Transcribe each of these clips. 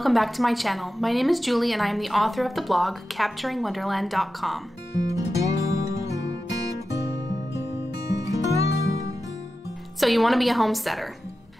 welcome back to my channel. My name is Julie and I am the author of the blog capturingwonderland.com. So you want to be a homesteader.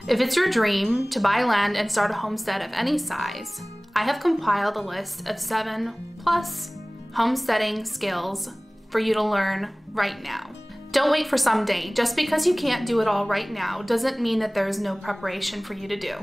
If it's your dream to buy land and start a homestead of any size, I have compiled a list of seven plus homesteading skills for you to learn right now. Don't wait for someday. Just because you can't do it all right now doesn't mean that there's no preparation for you to do.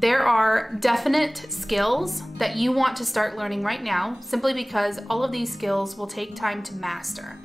There are definite skills that you want to start learning right now simply because all of these skills will take time to master.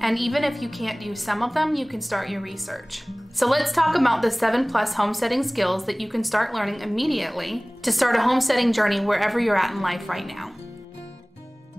And even if you can't do some of them, you can start your research. So let's talk about the seven plus homesteading skills that you can start learning immediately to start a homesteading journey wherever you're at in life right now.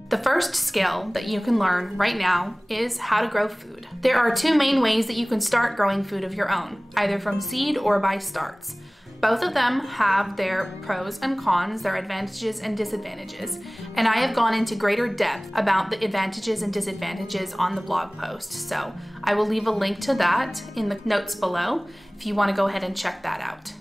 The first skill that you can learn right now is how to grow food. There are two main ways that you can start growing food of your own, either from seed or by starts. Both of them have their pros and cons, their advantages and disadvantages, and I have gone into greater depth about the advantages and disadvantages on the blog post. So I will leave a link to that in the notes below if you want to go ahead and check that out.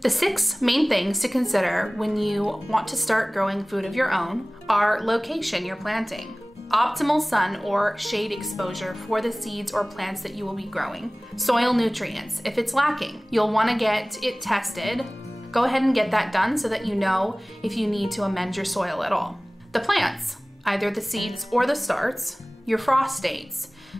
The six main things to consider when you want to start growing food of your own are location you're planting, optimal sun or shade exposure for the seeds or plants that you will be growing. Soil nutrients. If it's lacking, you'll want to get it tested. Go ahead and get that done so that you know if you need to amend your soil at all. The plants, either the seeds or the starts, your frost dates,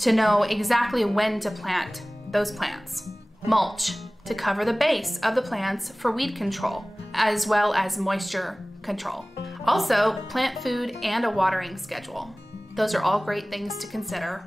to know exactly when to plant those plants. Mulch, to cover the base of the plants for weed control, as well as moisture control. Also, plant food and a watering schedule. Those are all great things to consider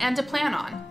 and to plan on.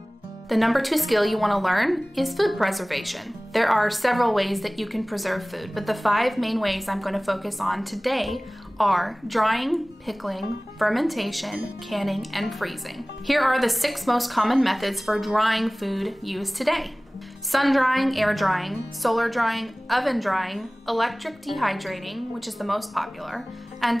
The number two skill you want to learn is food preservation. There are several ways that you can preserve food, but the five main ways I'm going to focus on today are drying, pickling, fermentation, canning, and freezing. Here are the six most common methods for drying food used today. Sun drying, air drying, solar drying, oven drying, electric dehydrating, which is the most popular, and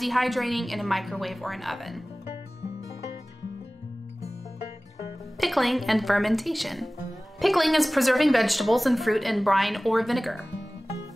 dehydrating in a microwave or an oven. Pickling and fermentation. Pickling is preserving vegetables and fruit in brine or vinegar.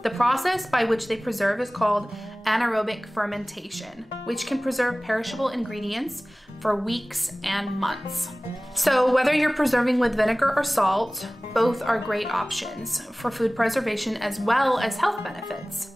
The process by which they preserve is called anaerobic fermentation, which can preserve perishable ingredients for weeks and months. So, whether you're preserving with vinegar or salt, both are great options for food preservation as well as health benefits.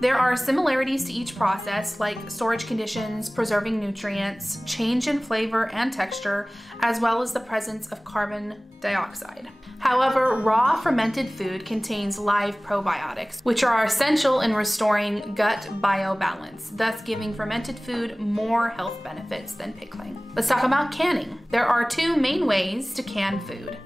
There are similarities to each process, like storage conditions, preserving nutrients, change in flavor and texture, as well as the presence of carbon dioxide. However, raw fermented food contains live probiotics, which are essential in restoring gut biobalance, thus giving fermented food more health benefits than pickling. Let's talk about canning. There are two main ways to can food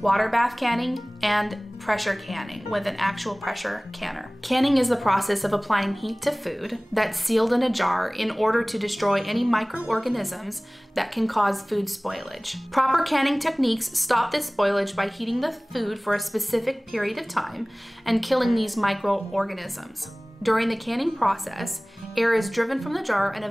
water bath canning and pressure canning with an actual pressure canner. Canning is the process of applying heat to food that's sealed in a jar in order to destroy any microorganisms that can cause food spoilage. Proper canning techniques stop this spoilage by heating the food for a specific period of time and killing these microorganisms. During the canning process, air is driven from the jar and a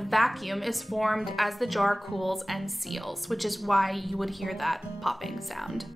vacuum is formed as the jar cools and seals, which is why you would hear that popping sound.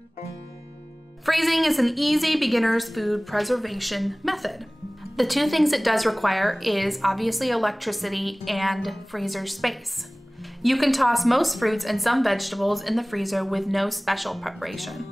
Freezing is an easy beginner's food preservation method. The two things it does require is obviously electricity and freezer space. You can toss most fruits and some vegetables in the freezer with no special preparation.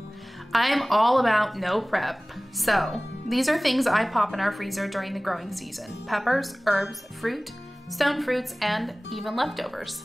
I'm all about no prep, so these are things I pop in our freezer during the growing season. Peppers, herbs, fruit, stone fruits, and even leftovers.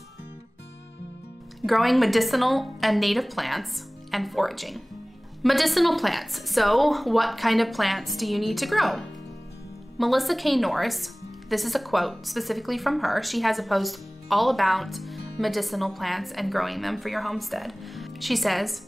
Growing medicinal and native plants and foraging. Medicinal plants. So, what kind of plants do you need to grow? Melissa K. Norris, this is a quote specifically from her. She has a post all about medicinal plants and growing them for your homestead. She says,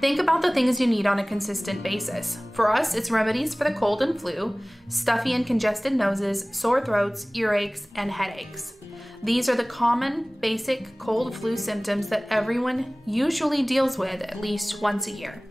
Think about the things you need on a consistent basis. For us, it's remedies for the cold and flu, stuffy and congested noses, sore throats, earaches, and headaches. These are the common, basic cold flu symptoms that everyone usually deals with at least once a year.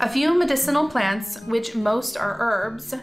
A few medicinal plants, which most are herbs,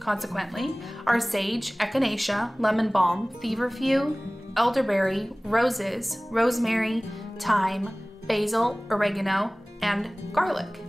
consequently, are sage, echinacea, lemon balm, feverfew, elderberry, roses, rosemary, thyme, basil, oregano, and garlic.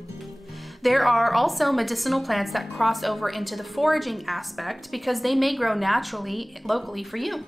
There are also medicinal plants that cross over into the foraging aspect because they may grow naturally locally for you.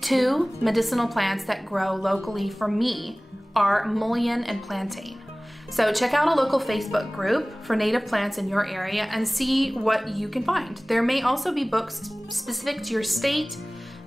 Two medicinal plants that grow locally for me are mullein and plantain. So check out a local Facebook group for native plants in your area and see what you can find. There may also be books specific to your state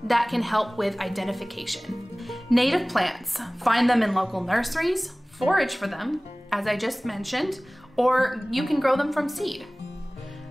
that can help with identification. Native plants, find them in local nurseries, forage for them, as I just mentioned, or you can grow them from seed.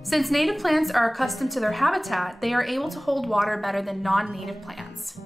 Since native plants are accustomed to their habitat, they are able to hold water better than non-native plants.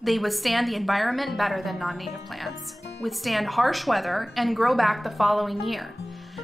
They withstand the environment better than non-native plants, withstand harsh weather, and grow back the following year.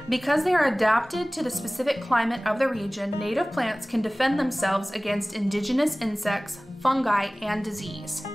Because they are adapted to the specific climate of the region, native plants can defend themselves against indigenous insects, fungi, and disease.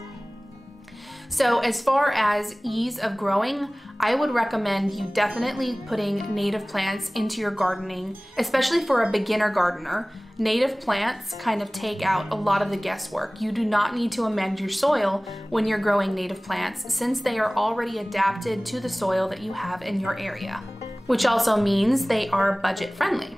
So as far as ease of growing, I would recommend you definitely putting native plants into your gardening, especially for a beginner gardener. Native plants kind of take out a lot of the guesswork. You do not need to amend your soil when you're growing native plants since they are already adapted to the soil that you have in your area, which also means they are budget friendly.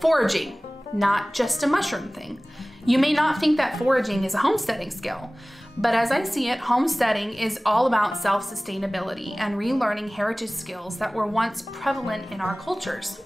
Foraging, not just a mushroom thing. You may not think that foraging is a homesteading skill, but as I see it, homesteading is all about self sustainability and relearning heritage skills that were once prevalent in our cultures.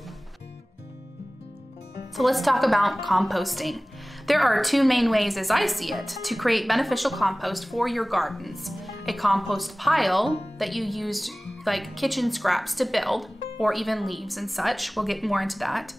So let's talk about composting. There are two main ways, as I see it, to create beneficial compost for your gardens a compost pile that you use like kitchen scraps to build, or even leaves and such, we'll get more into that,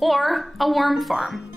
or a worm farm.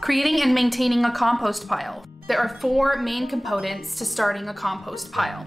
Creating and maintaining a compost pile. There are four main components to starting a compost pile.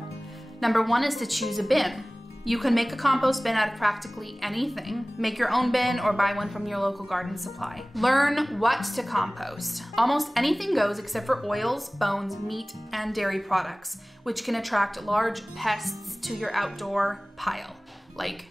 Number one is to choose a bin. You can make a compost bin out of practically anything. Make your own bin or buy one from your local garden supply. Learn what to compost. Almost anything goes except for oils, bones, meat, and dairy products, which can attract large pests to your outdoor pile, like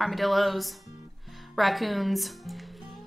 armadillos, raccoons,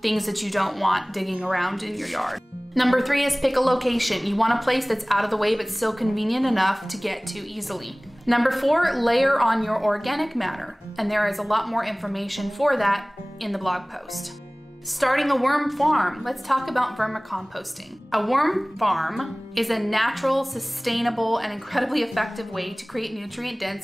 things that you don't want digging around in your yard. Number three is pick a location. You want a place that's out of the way but still convenient enough to get to easily. Number four, layer on your organic matter. And there is a lot more information for that in the blog post. Starting a worm farm, let's talk about vermicomposting. A worm farm is a natural, sustainable, and incredibly effective way to create nutrient dense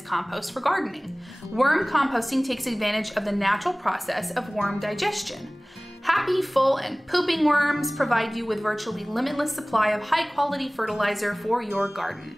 compost for gardening. Worm composting takes advantage of the natural process of worm digestion. Happy, full, and pooping worms provide you with virtually limitless supply of high quality fertilizer for your garden.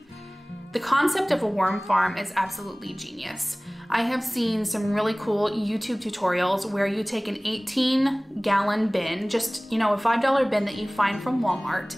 The concept of a worm farm is absolutely genius. I have seen some really cool YouTube tutorials where you take an 18 gallon bin, just, you know, a $5 bin that you find from Walmart,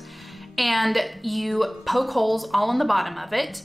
and you poke holes all in the bottom of it,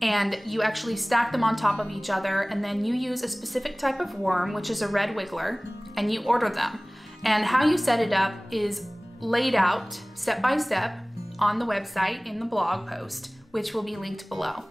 and you actually stack them on top of each other, and then you use a specific type of worm, which is a red wiggler, and you order them. And how you set it up is laid out step by step on the website in the blog post, which will be linked below.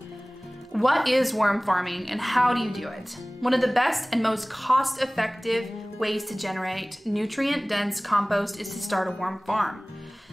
What is worm farming and how do you do it? One of the best and most cost effective ways to generate nutrient dense compost is to start a worm farm.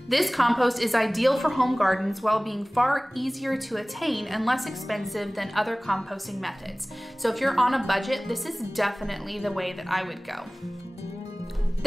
This compost is ideal for home gardens while being far easier to attain and less expensive than other composting methods. So if you're on a budget, this is definitely the way that I would go.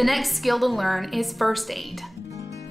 The next skill to learn is first aid.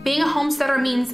Being a homesteader means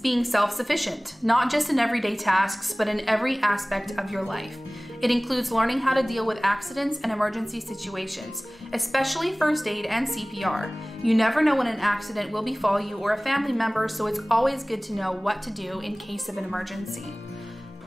being self sufficient, not just in everyday tasks, but in every aspect of your life. It includes learning how to deal with accidents and emergency situations, especially first aid and CPR. You never know when an accident will befall you or a family member, so it's always good to know what to do in case of an emergency.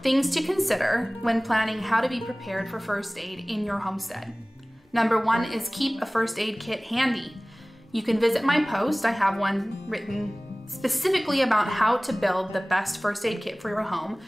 Things to consider when planning how to be prepared for first aid in your homestead. Number one is keep a first aid kit handy. You can visit my post. I have one written specifically about how to build the best first aid kit for your home.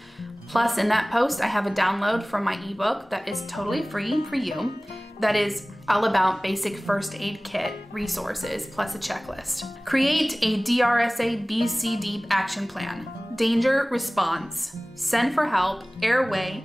Plus, in that post, I have a download from my ebook that is totally free for you. That is all about basic first aid kit resources plus a checklist. Create a DRSA BCD action plan. Danger response, send for help, airway,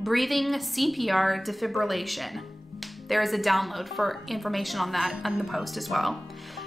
breathing, CPR, defibrillation. There is a download for information on that on the post as well.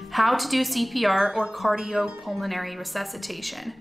How to do CPR or cardiopulmonary resuscitation.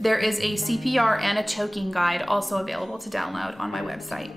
There is a CPR and a choking guide also available to download on my website.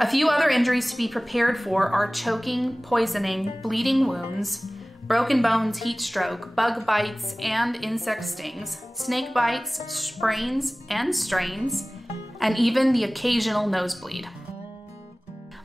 A few other injuries to be prepared for are choking, poisoning, bleeding wounds, broken bones, heat stroke, bug bites, and insect stings, snake bites, sprains and strains, and even the occasional nosebleed.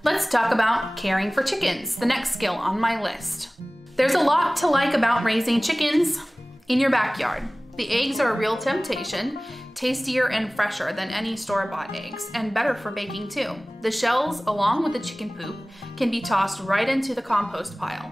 Let's talk about caring for chickens, the next skill on my list. There's a lot to like about raising chickens in your backyard. The eggs are a real temptation, tastier and fresher than any store-bought eggs, and better for baking too. The shells, along with the chicken poop, can be tossed right into the compost pile.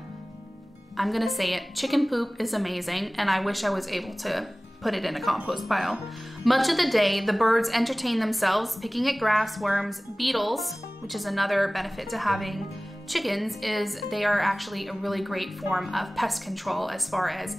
I'm gonna say it, chicken poop is amazing, and I wish I was able to put it in a compost pile. Much of the day, the birds entertain themselves picking at grass, worms, beetles, which is another benefit to having chickens, is they are actually a really great form of pest control as far as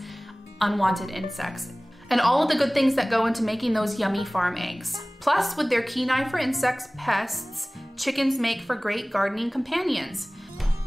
unwanted insects. And all of the good things that go into making those yummy farm eggs. Plus, with their keen eye for insects, pests, chickens make for great gardening companions.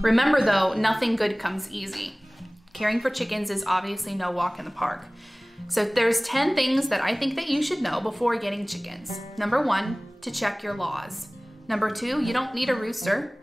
Remember though, nothing good comes easy. Caring for chickens is obviously no walk in the park. So there's 10 things that I think that you should know before getting chickens. Number one, to check your laws. Number two, you don't need a rooster.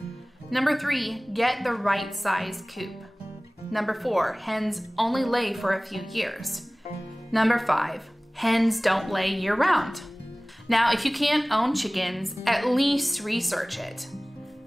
Number three, get the right size coop. Number four, hens only lay for a few years. Number five, hens don't lay year round. Now, if you can't own chickens, at least research it.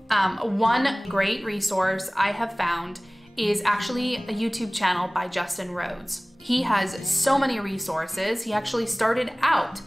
Um, one great resource I have found is actually a YouTube channel by Justin Rhodes. He has so many resources. He actually started out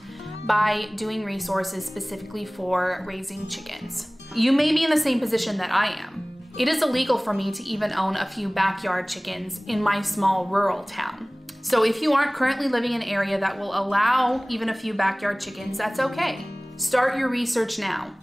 by doing resources specifically for raising chickens. You may be in the same position that I am. It is illegal for me to even own a few backyard chickens in my small rural town. So if you aren't currently living in an area that will allow even a few backyard chickens, that's okay. Start your research now.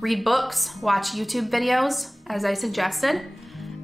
Read books, watch YouTube videos, as I suggested,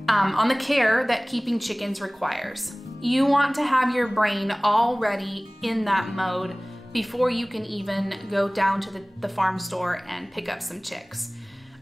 um, on the care that keeping chickens requires. You want to have your brain already in that mode before you can even go down to the, the farm store and pick up some chicks.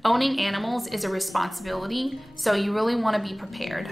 Owning animals is a responsibility, so you really want to be prepared.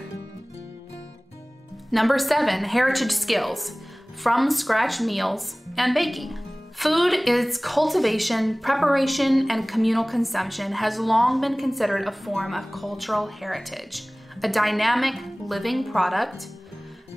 Number seven, heritage skills, from scratch meals and baking. Food, its cultivation, preparation, and communal consumption has long been considered a form of cultural heritage, a dynamic, living product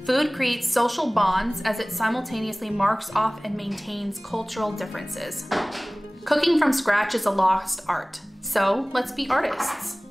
Food creates social bonds as it simultaneously marks off and maintains cultural differences. Cooking from scratch is a lost art, so let's be artists.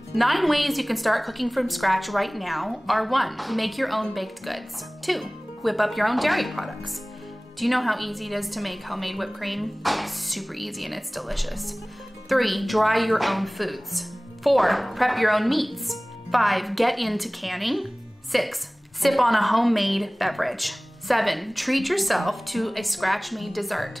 Nine ways you can start cooking from scratch right now are one, make your own baked goods. Two, whip up your own dairy products. Do you know how easy it is to make homemade whipped cream? It's super easy and it's delicious. Three, dry your own foods. Four, prep your own meats. Five, get into canning. Six, Sip on a homemade beverage. Seven, treat yourself to a scratch made dessert.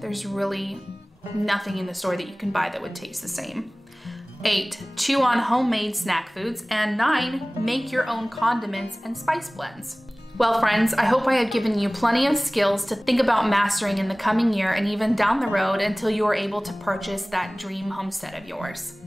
There's really nothing in the store that you can buy that would taste the same. Eight, chew on homemade snack foods. And nine, make your own condiments and spice blends. Well, friends, I hope I have given you plenty of skills to think about mastering in the coming year and even down the road until you are able to purchase that dream homestead of yours.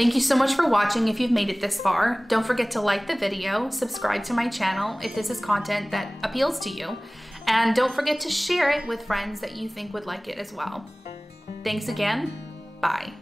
Thank you so much for watching if you've made it this far. Don't forget to like the video, subscribe to my channel if this is content that appeals to you, and don't forget to share it with friends that you think would like it as well. Thanks again. Bye.